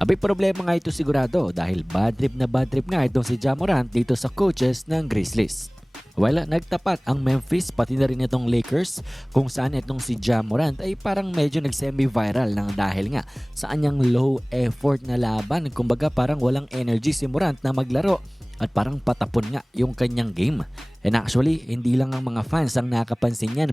Abay problema nga ito sigurado dahil bad trip na bad trip nga itong si Jamorant dito sa coaches ng Grizzlies. Well, nagtapat ang Memphis pati na rin itong Lakers kung saan itong si Jamorant ay parang medyo nag-semi-viral ng dahil nga sa anyang low effort na laban. Kumbaga parang walang energy si Morant na maglaro at parang patapon nga yung kanyang game. And actually, hindi lang ang mga fans ang nakapansin yan,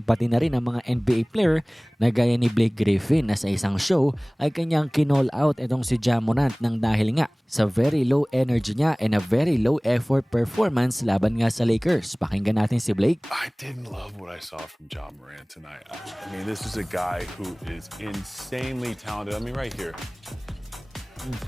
pati na rin ang mga NBA player na gaya ni Blake Griffin na sa isang show ay kanyang kinall out itong si Jamorant ng dahil nga sa very low energy niya and a very low effort performance laban nga sa Lakers. Pakinggan natin si Blake. I didn't love what I saw from John Morant tonight. I mean, this is a guy who is insanely talented. I mean, right here.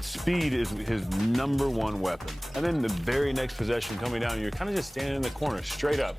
Speed is his number one weapon. And then the very next possession coming down, you're kind of just standing in the corner, straight up.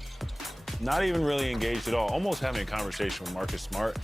Not even really engaged at all. Almost having a conversation with Marcus Smart.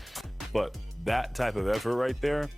But that type of effort right there,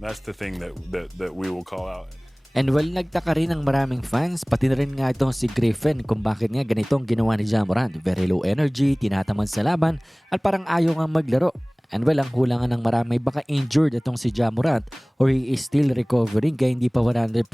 that's the thing that, that, that we will call out. And well, nagtaka rin ng maraming fans, pati na rin nga itong si Griffin kung bakit nga ganito ang ginawa ni Jamorant. Very low energy, tinatamad sa laban, at parang ayaw nga maglaro. And well, ang hulangan ng marami, baka injured itong si Jamorant or he is still recovering kaya hindi pa 100%.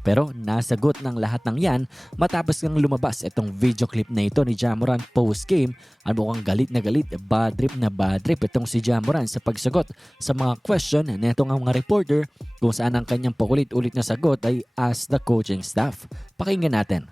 Pero nasagot ng lahat ng yan matapos ng lumabas itong video clip na ito ni Jamorant post-game at mukhang galit na galit, bad trip na bad trip itong si Jamorant sa pagsagot sa mga question na itong mga reporter kung saan ang kanyang paulit-ulit na sagot ay ask the coaching staff. Pakinggan natin.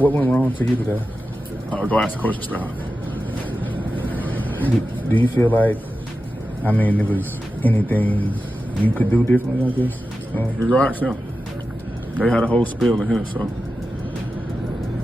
What went wrong for you today? Uh, go ask the coaching staff. Do, do you feel like, I mean, it was anything you could do differently, I guess? You go ask them. They had a whole spiel in here, so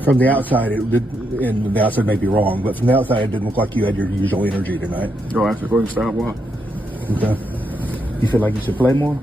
From the outside, it did, and the outside may be wrong, but from the outside, it didn't look like you had your usual energy tonight. go ask the coaching staff why. Okay. You feel like you should play more?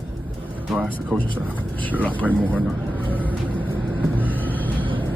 Go ask the coaching staff. Should I play more or not?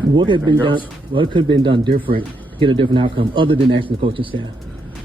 What had been done? What could have been done different? to Get a different outcome other than asking the coaching staff.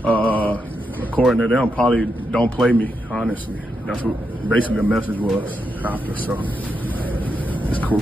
Uh, according to them, probably don't play me. Honestly, that's what basically the message was after. So it's cool.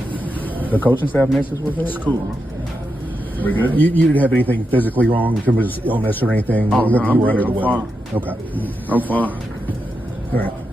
The coaching staff message was It's cool. Man. We good? You, you didn't have anything physically wrong in terms of illness or anything? Oh, You I'm were good. under I'm weather. Okay. I'm fine. All right.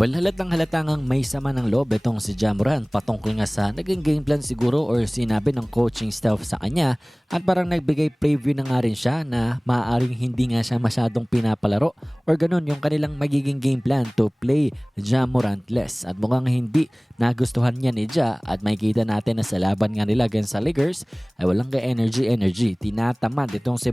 Well, halatang halata ngang may sama ng loob itong si Jamorant patungkol nga sa naging game plan siguro or sinabi ng coaching staff sa kanya at parang nagbigay preview na nga rin siya na maaaring hindi nga siya masyadong pinapalaro or ganun yung kanilang magiging game plan to play Jamorant less. At mukhang hindi nagustuhan niya ni Ja at makikita natin na sa laban nga nila against sa Lakers ay walang ka energy energy tinatamad itong si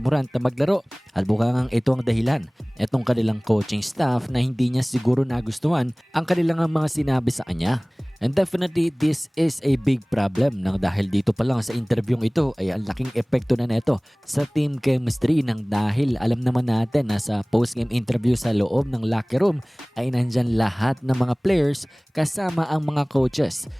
Morant na maglaro at mukhang ito ang dahilan itong kanilang coaching staff na hindi niya siguro nagustuhan ang kanilang mga sinabi sa kanya. And definitely, this is a big problem nang dahil dito pa lang sa interviewing ito ay ang laking epekto na neto sa team chemistry nang dahil alam naman natin na sa post-game interview sa loob ng locker room ay nandyan lahat ng mga players kasama ang mga coaches.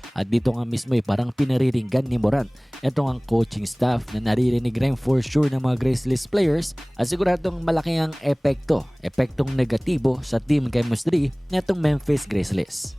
At dito nga mismo ay parang pinariringgan ni Morant ito ang coaching staff na naririnig rin for sure ng mga Grizzlies players at siguradong malaki ang epekto, epektong negatibo sa team chemistry netong Memphis Grizzlies.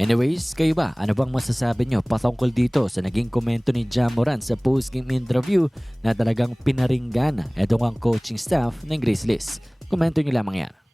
Anyways, kayo ba? Ano bang masasabi nyo patungkol dito sa naging komento ni Jamoran sa post-game interview na talagang pinaringgan itong ang coaching staff ng Grizzlies? Komento nyo lamang yan.